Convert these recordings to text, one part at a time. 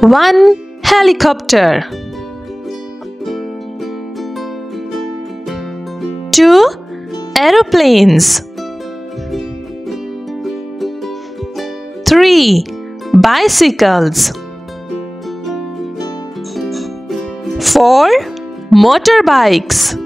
1 helicopter. 2 aeroplanes. 3 bicycles. 4 motorbikes.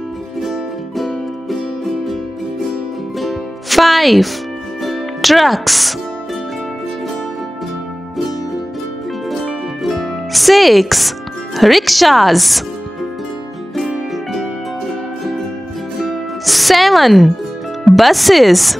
5 trucks 6 rickshaws. 7 buses.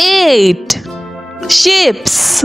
8 ships.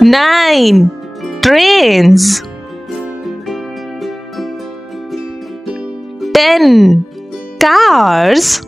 9 trains. 10 cars